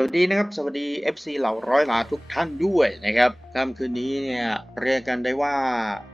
สวัสดีนะครับ สวัสดี FC เหล่าร้อยหลาทุกท่านด้วยนะครับค่ำคืนนี้เนี่ยเรียกกันได้ว่า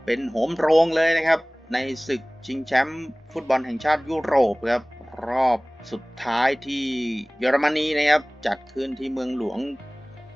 เป็นโหมโรงเลยนะครับ ในศึกชิงแชมป์ฟุตบอลแห่งชาติยุโรปครับรอบสุดท้ายที่เยอรมนีนะครับ จัดขึ้นที่เมืองหลวง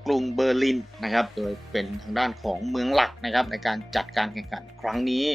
กรุงเบอร์ลินนะครับ โดยเป็นทางด้านของเมืองหลักนะครับในการจัดการแข่งขันครั้งนี้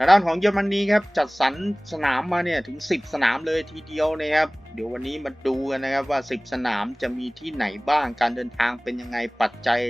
ทางด้านของเยอรมนีครับจัดสรรสนามมาเนี่ยถึง 10 สนามเลยทีเดียวนะครับ เดี๋ยววันนี้มาดูกันนะครับว่า 10 สนามจะมีที่ไหนบ้างการเดินทางเป็นยังไงปัจจัย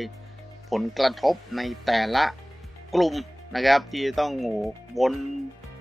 ผลกระทบในแต่ละกลุ่มนะครับ ที่ต้องโหวน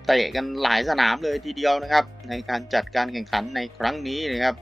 เตะกันหลายสนามเลยทีเดียวนะครับ ในการจัดการแข่งขันในครั้งนี้นะครับ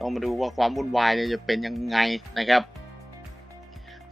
ต้องมาดูว่าความวุ่นวายเนี่ยจะเป็นยังไงนะครับ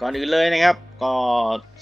ก่อนอื่นเลยนะครับ ก็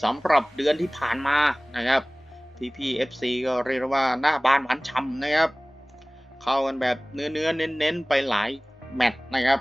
สำหรับเดือนที่ผ่านมานะครับ พี่พีเอฟซีก็เรียกว่าหน้าบานหวานฉ่ำนะครับ เข้ากันแบบเนื้อเนื้อเน้นเน้นๆไปหลายแมตช์นะครับ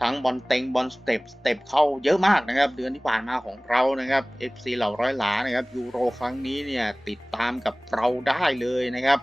ทั้งบอลเต็งบอลสเต็ปสเต็ปเข้าเยอะมากนะครับ เดือนที่ผ่านมาของเรานะครับ FC เหล่าร้อยหลานะครับยูโรครั้งนี้เนี่ยติดตามกับเราได้เลยนะครับ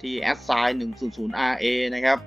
ที่แอดไซน์100 RA นะครับ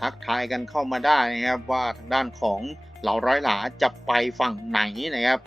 ทักทายกันเข้ามาได้นะครับว่าทางด้านของเหล่าร้อยหลาจะไปฝั่งไหนนะครับ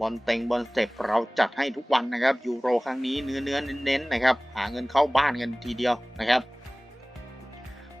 บอลเต็งบอลสเต็ปเราจัดให้ทุกวันนะครับยูโรครั้งนี้เนื้อเนื้อเน้นๆนะครับหาเงินเข้าบ้านกันทีเดียวนะครับ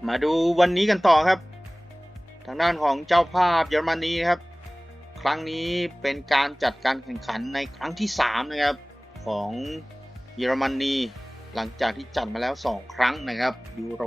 มาดูวันนี้กันต่อครับ ทางด้านของเจ้าภาพเยอรมนีครับ ครั้งนี้เป็นการจัดการแข่งขันในครั้งที่ 3 นะครับ ของเยอรมนีหลังจากที่จัดมาแล้ว 2 ครั้งนะครับยูโร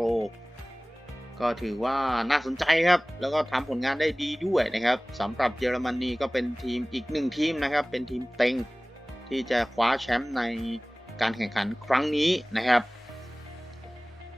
ก็ถือว่าน่าสนใจครับ แล้วก็ทำผลงานได้ดีด้วยนะครับสำหรับเยอรมนีก็เป็นทีมอีกหนึ่งทีมนะครับ เป็นทีมเต็งที่จะคว้าแชมป์ในการแข่งขันครั้งนี้นะครับ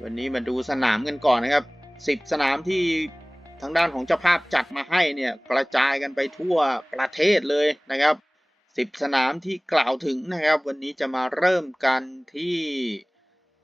วันนี้มาดูสนามกันก่อนนะครับ 10 สนามที่ทางด้านของเจ้าภาพจัดมาให้เนี่ยกระจายกันไปทั่วประเทศเลยนะครับ 10 สนามที่กล่าวถึงนะครับ วันนี้จะมาเริ่มกันที่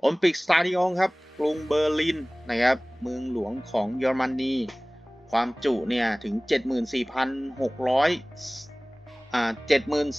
โอลิมปิกสตาดิออนครับ กรุงเบอร์ลินนะครับ เมืองหลวงของเยอรมนีความจุเนี่ยถึง 74,600อ่า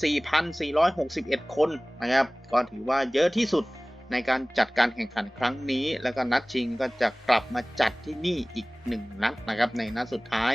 74,461 คนนะครับ ก็ถือว่าเยอะที่สุดในการจัดการแข่งขันครั้งนี้ แล้วก็นัดชิงก็จะกลับมาจัดที่นี่อีกหนึ่งนัดนะครับ ในนัดสุดท้าย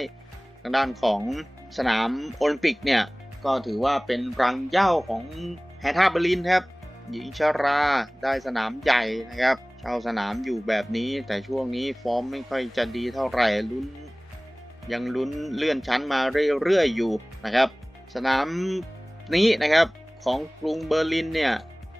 ทางด้านของสนามโอลิมปิกเนี่ย ก็ถือว่าเป็นรังเย้าของแฮท่าเบอร์ลินครับ หญิงชราได้สนามใหญ่นะครับเช่าสนามอยู่แบบนี้แต่ช่วงนี้ฟอร์มไม่ค่อยจะดีเท่าไหร่ลุ้น ยังลุ้นเลื่อนชั้นมาเรื่อยๆอยู่นะครับ สนามนี้นะครับของกรุงเบอร์ลินเนี่ย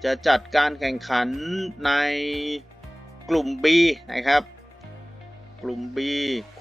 จะจัดการแข่งขันในกลุ่ม B นะครับ กลุ่ม B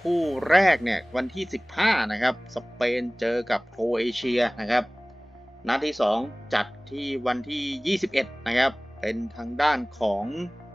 คู่แรกเนี่ยวันที่ 15 นะครับ สเปนเจอกับโครเอเชียนะครับ นัดที่ 2 จัดที่วันที่ 21 นะครับ เป็นทางด้านของ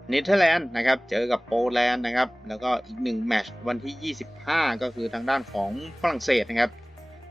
เนเธอร์แลนด์นะครับ เจอกับโปแลนด์นะครับ แล้วก็อีกหนึ่งแมตช์วันที่ 25 ก็คือทางด้านของฝรั่งเศสนะครับ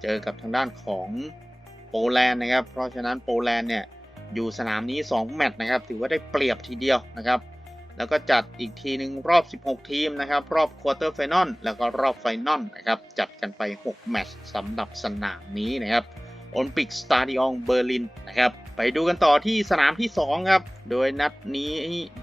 เจอกับทางด้านของโปแลนด์นะครับ เพราะฉะนั้นโปแลนด์เนี่ยอยู่สนามนี้ 2 แมตช์นะครับ ถือว่าได้เปรียบทีเดียวนะครับ แล้วก็จัดอีกทีหนึ่งรอบ 16 ทีมนะครับ รอบควอเตอร์ไฟนอลแล้วก็รอบไฟนอลนะครับ จัดกันไป 6 แมตช์สำหรับสนามนี้นะครับ โอลิมปิกสตาดิออนเบอร์ลินนะครับไปดูกันต่อที่สนามที่ 2 ครับ โดยนัดนี้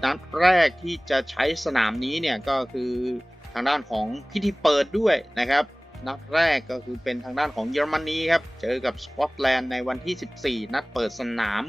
นัดแรกที่จะใช้สนามนี้เนี่ยก็คือทางด้านของพิธีเปิดด้วยนะครับ นัดแรกก็คือเป็นทางด้านของเยอรมนีครับ เจอกับสกอตแลนด์ในวันที่ 14 นัดเปิดสนาม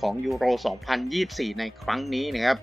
ของยูโร 2024 ในครั้งนี้นะครับ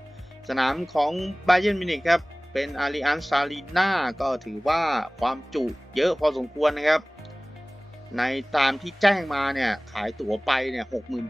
สนามของบเย r n m มินิกครับ เป็นอาริอันซาลีนาก็ถือว่าความจุเยอะพอสมควรนะครับ ในตามที่แจ้งมาเนี่ยขายตั๋วไปเนี่ย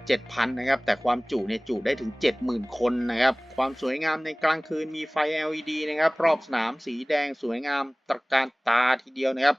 67,000นะครับ แต่ความจุเนี่ยจุได้ถึง 70,000 คนนะครับ ความสวยงามในกลางคืนมีไฟ LED นะครับ รอบสนามสีแดงสวยงามตระการตาทีเดียวนะครับ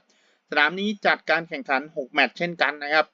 สนามนี้จัดการแข่งขัน 6 แมตช์เช่นกันนะครับ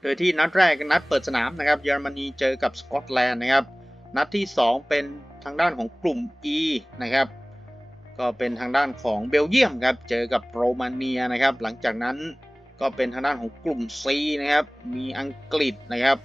โดยที่นัดแรกนัดเปิดสนามนะครับ เยอรมนีเจอกับสกอตแลนด์นะครับ นัดที่ 2 เป็นทางด้านของกลุ่ม E นะครับก็เป็นทางด้านของเบลเยียมครับ เจอกับโรมาเนียนะครับ หลังจากนั้น ก็เป็นทางด้านของกลุ่ม C นะครับ มีอังกฤษนะครับ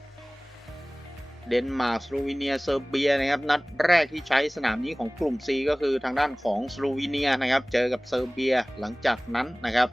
เดนมาร์กสโลวีเนีย เซอร์เบียนะครับ นัดแรกที่ใช้สนามนี้ของกลุ่ม C ก็คือทางด้านของสโลวีเนียนะครับ เจอกับเซอร์เบีย หลังจากนั้นนะครับ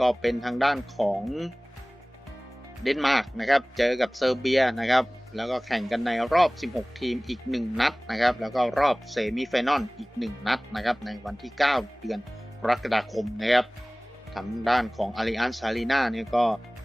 ก็เป็นทางด้านของเดนมาร์กนะครับ เจอกับเซอร์เบียนะครับ แล้วก็แข่งกันในรอบ 16 ทีมอีก 1 นัดนะครับ แล้วก็รอบเซมิไฟนอลอีก 1 นัดนะครับ ในวันที่ 9 เดือนกรกฎาคมนะครับ ทางด้านของอาริอันซาลีนาเนี่ยก็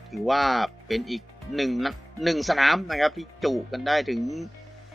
ถือว่าเป็นอีกหนึ่งหนึ่งสนามนะครับที่จุกันได้ถึง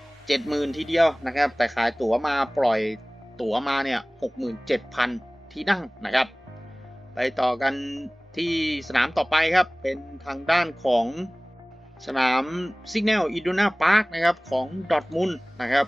70,000 ทีเดียวนะครับ แต่ขายตั๋วมาปล่อยตั๋วมาเนี่ย67,000 ที่นั่งนะครับ ไปต่อกันที่สนามต่อไปครับ เป็นทางด้านของสนาม Signal Iduna Park นะครับของดอ t มุนนะครับ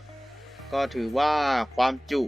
ก็ถือว่าความจุ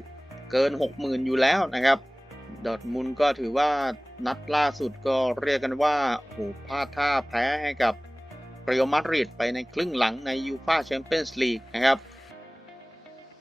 เกิน 60,000 อยู่แล้วนะครับดอ t มุนก็ถือว่า นัดล่าสุดก็เรียกกันว่าโอ้พลาดท่าแพ้ให้กับเรอัลมาดริดไปในครึ่งหลังในยูฟาแชมเปี้ยนส์ลีกนะครับ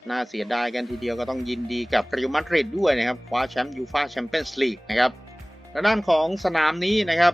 น่าเสียดายกันทีเดียวก็ต้องยินดีกับเรอัลมาดริดด้วยนะครับคว้าแชมป์ยูฟาแชมเปี้ยนส์ลีกนะครับทางด้านของสนามนี้นะครับ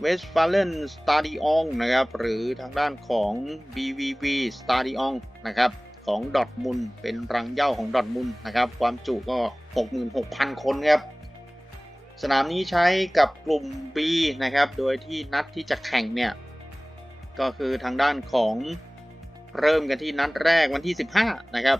เวสฟาเลนสตาดิองนะครับหรือทางด้านของ BVV สตาดิองนะครับของดอทมุนเป็นรังเย้าของดอทมุนนะครับความจุก็ 66,000 คนครับ สนามนี้ใช้กับกลุ่ม B นะครับ โดยที่นัดที่จะแข่งเนี่ย ก็คือทางด้านของเริ่มกันที่นัดแรกวันที่ 15 นะครับ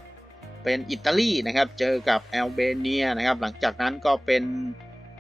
เป็นอิตาลีนะครับ เจอกับแอลเบเนียนะครับ หลังจากนั้นก็เป็น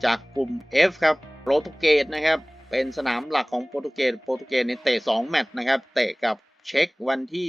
จากกลุ่ม F ครับโปรตุเกสนะครับ เป็นสนามหลักของโปรตุเกส โปรตุเกสในเตะ 2 แมตช์นะครับ เตะกับเช็กวันที่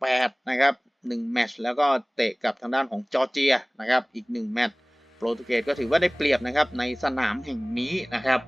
18 นะครับ 1 แมตช์แล้วก็เตะกับทางด้านของจอร์เจียนะครับ อีก 1 แมตช์ โปรตุเกสก็ถือว่าได้เปรียบนะครับในสนามแห่งนี้นะครับ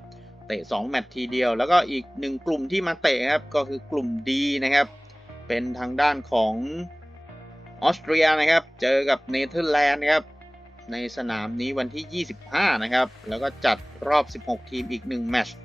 เตะ2แมตช์ทีเดียว แล้วก็อีก 1 กลุ่มที่มาเตะครับก็คือกลุ่ม D นะครับ เป็นทางด้านของออสเตรียนะครับ เจอกับเนเธอร์แลนด์นะครับในสนามนี้วันที่ 25 นะครับ แล้วก็จัดรอบ 16 ทีมอีก 1 แมตช์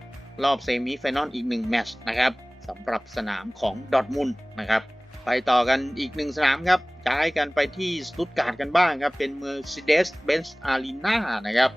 รอบเซมิไฟนอลอีก 1 แมตช์นะครับสำหรับสนามของดอทมุนนะครับ ไปต่อกันอีกหนึ่งสนามครับย้ายกันไปที่สตุตการ์ดกันบ้างครับ เป็น Mercedes-Benz Arena นะครับ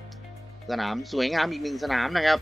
สนามสวยงามอีกหนึ่งสนามนะครับ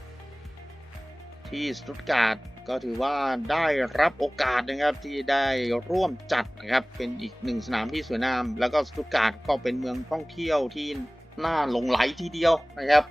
ที่สตุตการ์ดก็ถือว่าได้รับโอกาสนะครับที่ได้ร่วมจัดนะครับ เป็นอีกหนึ่งสนามที่สวยงาม แล้วก็สตุตการ์ดก็เป็นเมืองท่องเที่ยวที่น่าหลงไหลทีเดียวนะครับ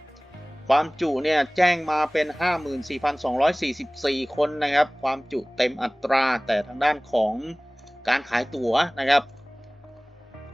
ความจุเนี่ยแจ้งมาเป็น 54,244 คนนะครับ ความจุเต็มอัตราแต่ทางด้านของ การขายตั๋วนะครับ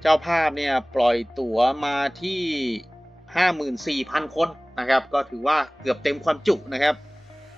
เจ้าภาพเนี่ยปล่อยตั๋วมาที่ 54,000 คนนะครับ ก็ถือว่าเกือบเต็มความจุนะครับ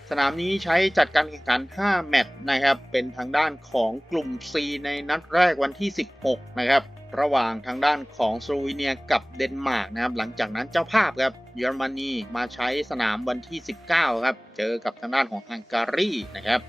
สนามนี้ใช้จัดการแข่งขัน 5 แมตช์นะครับ เป็นทางด้านของกลุ่ม C ในนัดแรกวันที่ 16 นะครับ ระหว่างทางด้านของสโลวีเนียกับเดนมาร์กนะครับ หลังจากนั้นเจ้าภาพครับเยอรมนีมาใช้สนามวันที่ 19 ครับ เจอกับทางด้านของฮังการีนะครับ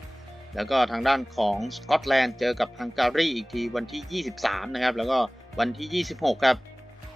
แล้วก็ทางด้านของสกอตแลนด์เจอกับฮังการีอีกทีวันที่ 23 นะครับ แล้วก็วันที่ 26 ครับ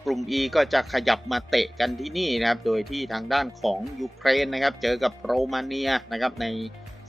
กลุ่ม E ก็จะขยับมาเตะกันที่นี่นะครับ โดยที่ทางด้านของยูเครนนะครับ เจอกับโรมาเนียนะครับใน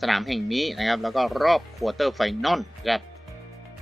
สนามแห่งนี้นะครับ แล้วก็รอบควอเตอร์ไฟนอลครับ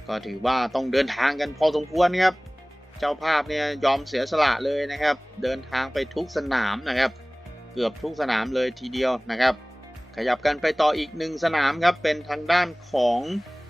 ก็ถือว่าต้องเดินทางกันพอสมควรครับ เจ้าภาพเนี่ยยอมเสียสละเลยนะครับ เดินทางไปทุกสนามนะครับ เกือบทุกสนามเลยทีเดียวนะครับ ขยับกันไปต่ออีกหนึ่งสนามครับ เป็นทางด้านของ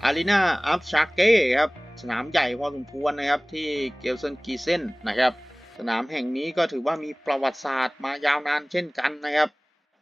อารีนาอัพชาเก้ครับ สนามใหญ่พอสมควรนะครับที่เกลเซนกีเซนนะครับ สนามแห่งนี้ก็ถือว่ามีประวัติศาสตร์มายาวนานเช่นกันนะครับ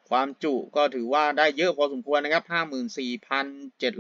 ความจุก็ถือว่าได้เยอะพอสมควรนะครับ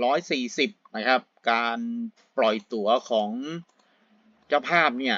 54,740 นะครับ การปล่อยตั๋วของเจ้าภาพเนี่ย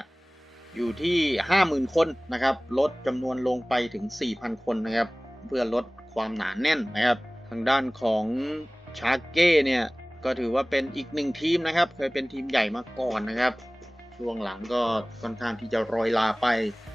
อยู่ที่ 50,000 คนนะครับ ลดจำนวนลงไปถึง 4,000 คนนะครับ เพื่อลด ความหนาแน่นนะครับทางด้านของชาเก้เนี่ยก็ถือว่าเป็นอีกหนึ่งทีมนะครับ เคยเป็นทีมใหญ่มาก่อนนะครับ ช่วงหลังก็ค่อนข้างที่จะโรยลาไป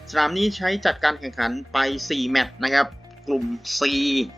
สนามนี้ใช้จัดการแข่งขันไป 4 แมตช์นะครับ กลุ่ม C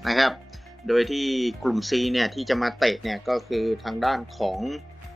นะครับ โดยที่กลุ่ม C เนี่ยที่จะมาเตะเนี่ยก็คือทางด้านของ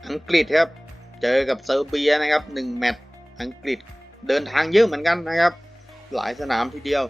อังกฤษครับ เจอกับเซอร์เบียนะครับ1แมตช์อังกฤษเดินทางเยอะเหมือนกันนะครับ หลายสนามทีเดียว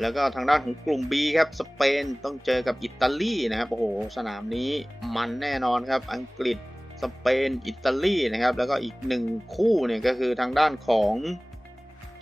แล้วก็ทางด้านของกลุ่ม B ครับ สเปนต้องเจอกับอิตาลีนะครับ โอ้โห สนามนี้มันแน่นอนครับ อังกฤษ สเปน อิตาลีนะครับ แล้วก็อีกหนึ่งคู่เนี่ยก็คือทางด้านของ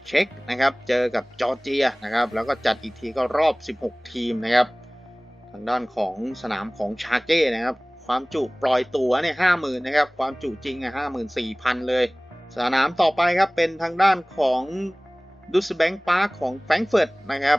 เช็กนะครับ เจอกับจอร์เจียนะครับ แล้วก็จัดอีกทีก็รอบ 16 ทีมนะครับ ทางด้านของสนามของชาเก้นะครับ ความจุปล่อยตัวเนี่ยห้าหมื่นนะครับ ความจุจริงอะห้าหมื่นสี่พันเลย สนามต่อไปครับเป็นทางด้านของ ดูสแบงค์พาร์คของแฟรงเฟิร์ตนะครับ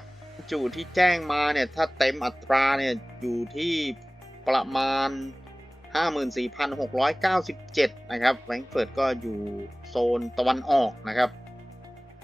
จุที่แจ้งมาเนี่ย ถ้าเต็มอัตราเนี่ย อยู่ที่ประมาณ 54,697 นะครับแฟรงเฟิร์ตก็อยู่โซนตะวันออกนะครับ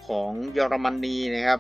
ของเยอรมนีนะครับ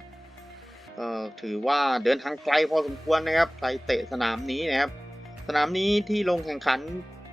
ถือว่าเดินทางไกลพอสมควรนะครับไปเตะสนามนี้นะครับ สนามนี้ที่ลงแข่งขัน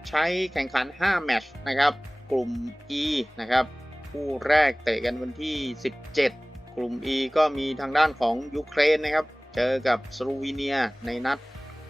ใช้แข่งขัน 5 แมตช์นะครับ กลุ่ม E นะครับ คู่แรกเตะกันวันที่ 17 กลุ่ม E ก็มีทางด้านของยูเครนนะครับ เจอกับสโลวีเนียในนัด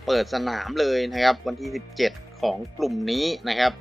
เปิดสนามเลยนะครับ วันที่ 17 ของกลุ่มนี้นะครับ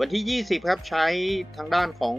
วันที่ 20 ครับใช้ทางด้านของ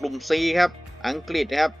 กลุ่ม C ครับ อังกฤษนะครับ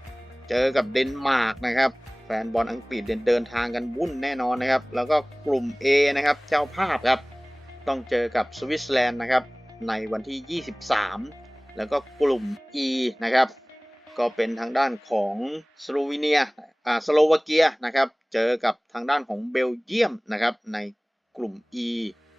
เจอกับเดนมาร์กนะครับ แฟนบอลอังกฤษเดินทางกันวุ่นแน่นอนนะครับ แล้วก็กลุ่ม A นะครับ เจ้าภาพครับ ต้องเจอกับสวิตเซอร์แลนด์นะครับ ในวันที่ 23 แล้วก็กลุ่ม E นะครับ ก็เป็นทางด้านของสโลวีเนียอ่าสโลวาเกียนะครับเจอกับทางด้านของเบลเยียมนะครับในกลุ่ม E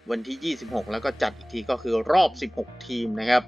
วันที่ 26 แล้วก็จัดอีกทีก็คือรอบ 16 ทีมนะครับ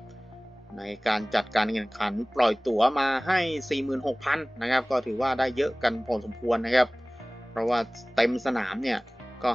ในการจัดการแข่งขันปล่อยตั๋วมาให้ 46,000 นะครับ ก็ถือว่าได้เยอะกันพอสมควรนะครับ เพราะว่าเต็มสนามเนี่ยก็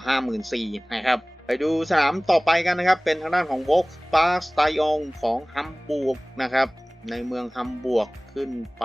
54,000นะครับ ไปดูสนามต่อไปกันนะครับ เป็นทางด้านของ v o l k s p a r k Stadion ของฮัมบูร์กนะครับ ในเมืองฮัมบูร์กขึ้นไป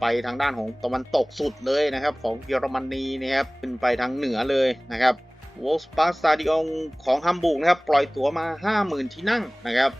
ไปทางด้านของตะวันตกสุดเลยนะครับของเยอรมนีนะครับขึ้นไปทางเหนือเลยนะครับ w o l k s p a r k Stadion ของฮัมบูร์กนะครับปล่อยตั๋วมา 50,000 ที่นั่งนะครับ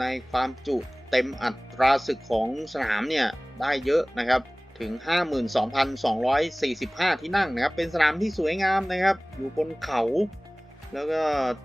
ในความจุเต็มอัตราศึกของสนามเนี่ยได้เยอะนะครับถึง 52,245 ที่นั่งนะครับ เป็นสนามที่สวยงามนะครับ อยู่บนเขา แล้วก็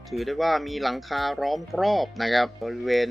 ถือได้ว่ามีหลังคาล้อมรอบนะครับบริเวณ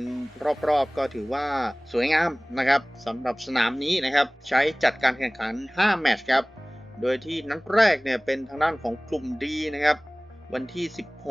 รอบๆก็ถือว่าสวยงามนะครับสำหรับสนามนี้นะครับ ใช้จัดการแข่งขัน 5 แมตช์ครับ โดยที่นัดแรกเนี่ยเป็นทางด้านของกลุ่มดีนะครับ วันที่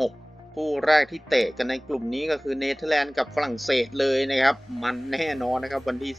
16คู่แรกที่เตะกันในกลุ่มนี้ก็คือเนเธอร์แลนด์กับฝรั่งเศสเลยนะครับ มันแน่นอนนะครับวันที่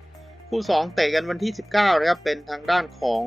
16 คู่ 2 เตะกันวันที่ 19นะครับเป็นทางด้านของ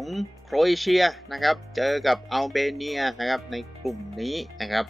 โครเอเชียนะครับ เจอกับอัลเบเนียนะครับในกลุ่มนี้นะครับ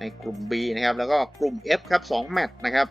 ในกลุ่ม B นะครับ แล้วก็กลุ่ม F ครับ2แมตช์นะครับ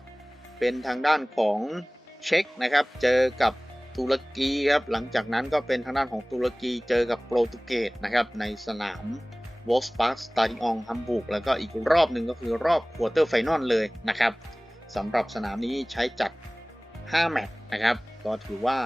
เป็นทางด้านของเช็กนะครับ เจอกับตุรกีครับ หลังจากนั้นก็เป็นทางด้านของตุรกี เจอกับโปรตุเกสนะครับในสนาม w o l f s p a r k Stadion ฮัมบูร์กแล้วก็อีกรอบหนึ่งก็คือรอบควอเตอร์ไฟนอลเลยนะครับสำหรับสนามนี้ใช้จัด 5 แมตช์นะครับ ก็ถือว่า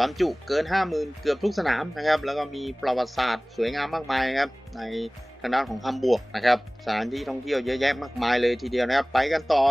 ความจุเกิน 50,000 เกือบทุกสนามนะครับ แล้วก็มีประวัติศาสตร์สวยงามมากมายครับ ในทางด้านของฮัมบูร์กนะครับสถานที่ท่องเที่ยวเยอะแยะมากมายเลยทีเดียวนะครับ ไปกันต่อ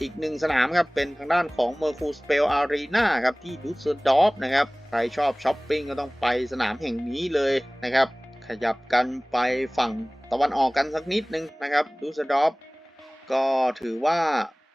อีกหนึ่งสนามครับ เป็นทางด้านของเมอร์คูสเปลอารีนาครับ ที่ดูสดอฟนะครับ ใครชอบช้อปปิ้งก็ต้องไปสนามแห่งนี้เลยนะครับ ขยับกันไปฝั่งตะวันออกกันสักนิดนึงนะครับดูสดอฟก็ถือว่า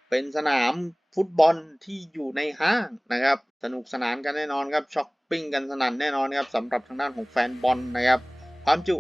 เป็นสนามฟุตบอลที่อยู่ในห้างนะครับ สนุกสนานกันแน่นอนครับช้อปปิ้งกันสนั่นแน่นอนครับสำหรับทางด้านของแฟนบอลนะครับความจุ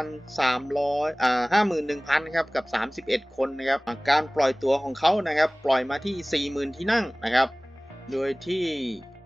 51,300 อ่า 51,000 ครับ กับ 31 คนนะครับ การปล่อยตัวของเขานะครับ ปล่อยมาที่ 40,000 ที่นั่งนะครับ โดยที่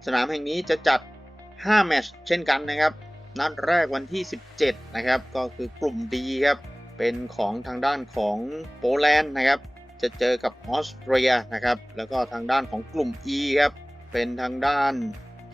สนามแห่งนี้จะจัด 5 แมตช์เช่นกันนะครับ นัดแรกวันที่ 17 นะครับ ก็คือกลุ่มดีครับ เป็นของทางด้านของโปแลนด์นะครับ จะเจอกับออสเตรียนะครับ แล้วก็ทางด้านของกลุ่ม E ครับ เป็นทางด้าน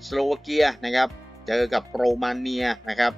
สโลวาเกียนะครับ เจอกับโรมาเนียนะครับ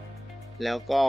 แล้วก็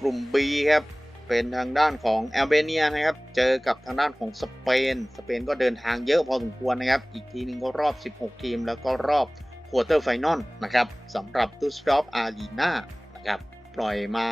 กลุ่ม B ครับ เป็นทางด้านของแอลเบเนียนะครับ เจอกับทางด้านของสเปน สเปนก็เดินทางเยอะพอสมควรนะครับ อีกทีหนึงก็รอบ 16 ทีม แล้วก็รอบควอเตอร์ไฟนอลนะครับสำหรับตูสตอฟอารีนานะครับปล่อยมา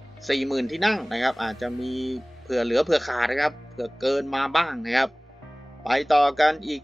40,000 ที่นั่งนะครับ อาจจะมีเผื่อเหลือเผื่อขาดนะครับ เผื่อเกินมาบ้างนะครับ ไปต่อกันอีก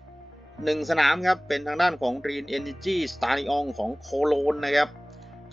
หนึ่งสนามครับเป็นทางด้านของ Green Energy Stadion ของโคโลนนะครับ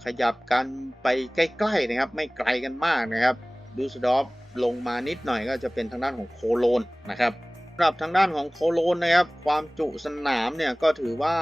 ขยับกันไปใกล้ๆนะครับ ไม่ไกลกันมากนะครับดูสดอฟลงมานิดหน่อยก็จะเป็นทางด้านของโคโลนนะครับสำหรับทางด้านของโคโลนนะครับ ความจุสนามเนี่ยก็ถือว่า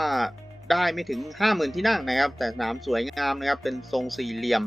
ได้ไม่ถึง 50,000 ที่นั่งนะครับ แต่สนามสวยงามนะครับ เป็นทรงสี่เหลี่ยม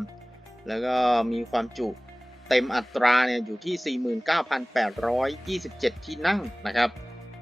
แล้วก็มีความจุเต็มอัตราเนี่ยอยู่ที่ 49,827 ที่นั่งนะครับ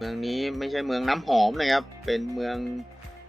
มืองนี้ไม่ใช่เมืองน้ำหอมนะครับ เป็นเมือง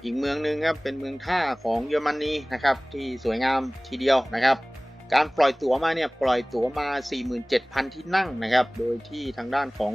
อีกเมืองหนึ่งครับ เป็นเมืองท่าของเยอรมนีนะครับ ที่สวยงามทีเดียวนะครับ การปล่อยตั๋วมาเนี่ยปล่อยตั๋วมา 47,000 ที่นั่งนะครับ โดยที่ทางด้านของ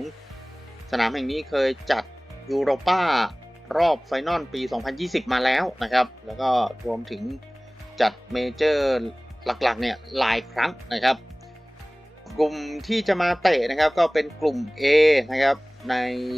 สนามแห่งนี้เคยจัดยูโรป้ารอบไฟนอลปี 2020 มาแล้วนะครับ แล้วก็รวมถึงจัดเมเจอร์หลักๆเนี่ยหลายครั้งนะครับ กลุ่มที่จะมาเตะนะครับก็เป็นกลุ่ม A นะครับ ใน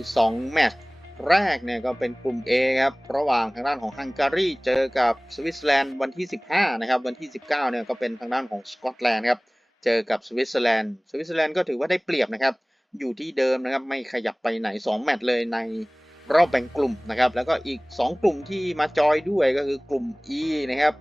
2 แมตช์แรกเนี่ยก็เป็นกลุ่ม A ครับ ระหว่างทางด้านของฮังการีเจอกับสวิตเซอร์แลนด์วันที่ 15 นะครับ วันที่ 19 เนี่ยก็เป็นทางด้านของสกอตแลนด์ครับ เจอกับสวิตเซอร์แลนด์ สวิตเซอร์แลนด์ก็ถือว่าได้เปรียบนะครับ อยู่ที่เดิมนะครับ ไม่ขยับไปไหน 2 แมตช์เลยในรอบแบ่งกลุ่มนะครับ แล้วก็อีก 2 กลุ่มที่มาจอยด้วยก็คือกลุ่ม E นะครับ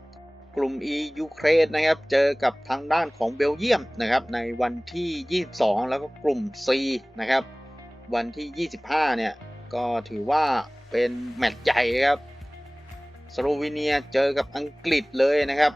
กลุ่ม E ยูเครนนะครับ เจอกับทางด้านของเบลเยียมนะครับ ในวันที่ 22 แล้วก็กลุ่ม C นะครับ วันที่ 25 เนี่ย ก็ถือว่าเป็นแมตช์ใหญ่ครับสโลวีเนียเจอกับอังกฤษเลยนะครับ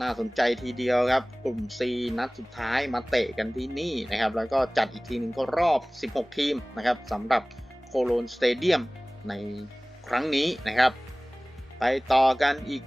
น่าสนใจทีเดียวครับ กลุ่ม C นัดสุดท้ายมาเตะกันที่นี่นะครับ แล้วก็จัดอีกทีหนึ่งก็รอบ 16 ทีมนะครับสำหรับโคโลนสเตเดียมในครั้งนี้นะครับ ไปต่อกันอีก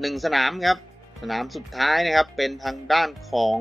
หนึ่งสนามครับ สนามสุดท้ายนะครับ เป็นทางด้านของ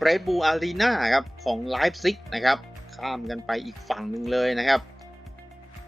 เรดบูอารีนาครับ ของไลฟ์ซิกนะครับ ข้ามกันไปอีกฝั่งหนึ่งเลยนะครับ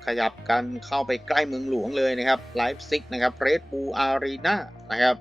ขยับกันเข้าไปใกล้เมืองหลวงเลยนะครับไลฟ์ซิกนะครับเรดบูอารีนานะครับ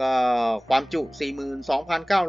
ก็ความจุ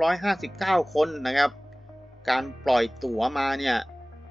42,959 คนนะครับ การปล่อยตั๋วมาเนี่ย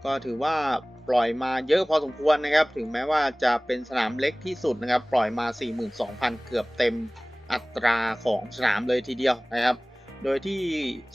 ก็ถือว่าปล่อยมาเยอะพอสมควรนะครับ ถึงแม้ว่าจะเป็นสนามเล็กที่สุดนะครับ ปล่อยมา 42,000 เกือบเต็มอัตราของสนามเลยทีเดียวนะครับ โดยที่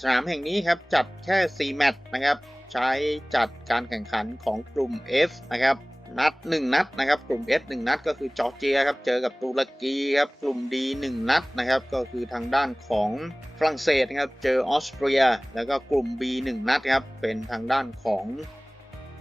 สนามแห่งนี้ครับจัดแค่ 4 แมตช์นะครับ ใช้จัดการแข่งขันของกลุ่ม F นะครับนัด 1 นัดนะครับกลุ่ม F 1นัดก็คือจอร์เจียครับเจอกับตุรกีครับกลุ่ม D 1นัดนะครับก็คือทางด้านของฝรั่งเศสนะครับเจอออสเตรีย แล้วก็กลุ่ม B 1นัดครับเป็นทางด้านของ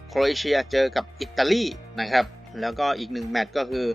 โครเอเชียเจอกับอิตาลีนะครับแล้วก็อีก 1 แมตช์ก็คือ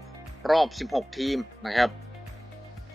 รอบ 16 ทีมนะครับ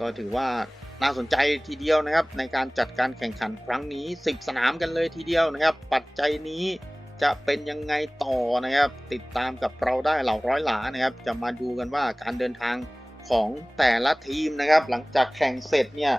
ก็ถือว่า น่าสนใจทีเดียวนะครับ ในการจัดการแข่งขันครั้งนี้ 10 สนามกันเลยทีเดียวนะครับ ปัจจัยนี้จะเป็นยังไงต่อนะครับ ติดตามกับเราได้เหล่าร้อยหลานะครับ จะมาดูกันว่าการเดินทางของแต่ละทีมนะครับ หลังจากแข่งเสร็จเนี่ย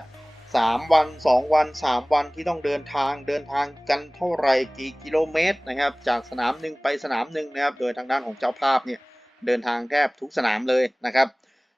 สามวัน 2 วัน 3 วันที่ต้องเดินทางเดินทางกันเท่าไหร่กี่กิโลเมตรนะครับ จากสนามหนึ่งไปสนามหนึ่งนะครับ โดยทางด้านของเจ้าภาพเนี่ยเดินทางแทบทุกสนามเลยนะครับ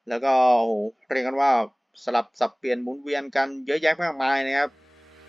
แล้วก็โอ้โหเรียกกันว่า สลับสับเปลี่ยนหมุนเวียนกันเยอะแยะมากมายนะครับ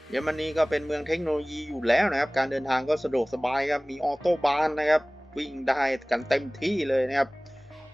เยอรมนีก็เป็นเมืองเทคโนโลยีอยู่แล้วนะครับ การเดินทางก็สะดวกสบายครับ มีออโต้บานนะครับ วิ่งได้กันเต็มที่เลยนะครับ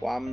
ความ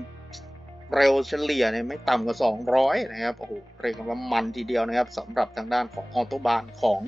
เร็วเฉลี่ยเนี่ยไม่ต่ำกว่า 200 นะครับ โอ้โห เรียกว่ามันทีเดียวนะครับสำหรับทางด้านของออโต้บานของ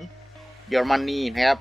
เยอรมนีนะครับ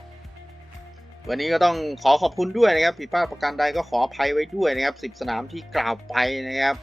วันนี้ก็ต้องขอขอบคุณด้วยนะครับ ผิดพลาดประการใดก็ขออภัยไว้ด้วยนะครับ 10 สนามที่กล่าวไปนะครับ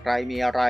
ใครมีอะไร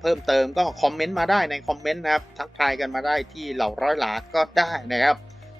เพิ่มเติมก็คอมเมนต์มาได้ในคอมเมนต์นะครับ ทักทายกันมาได้ที่เหล่าร้อยหลาก็ได้นะครับ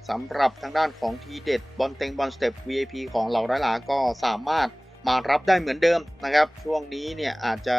สำหรับทางด้านของทีเด็ดบอลเต็งบอลสเต็ป VIP ของเหล่าร้อยหลาก็สามารถมารับได้เหมือนเดิมนะครับ ช่วงนี้เนี่ยอาจจะ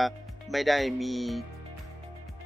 ไม่ได้มี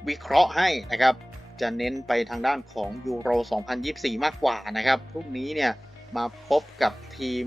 วิเคราะห์ให้นะครับ จะเน้นไปทางด้านของยูโร 2024 มากกว่านะครับพรุ่งนี้เนี่ยมาพบกับทีม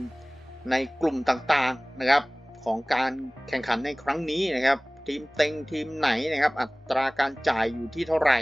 ในกลุ่มต่างๆนะครับ ของการแข่งขันในครั้งนี้นะครับ ทีมเต็งทีมไหนนะครับ อัตราการจ่ายอยู่ที่เท่าไหร่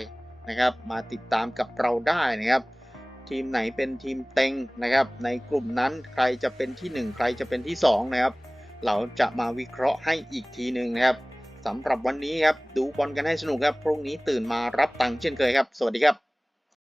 นะครับ มาติดตามกับเราได้นะครับ ทีมไหนเป็นทีมเต็งนะครับ ในกลุ่มนั้นใครจะเป็นที่ 1 ใครจะเป็นที่ 2 นะครับ เราจะมาวิเคราะห์ให้อีกทีหนึ่งนะครับสำหรับวันนี้ครับดูบอลกันให้สนุกครับพรุ่งนี้ตื่นมารับตังค์เช่นเคยครับ สวัสดีครับ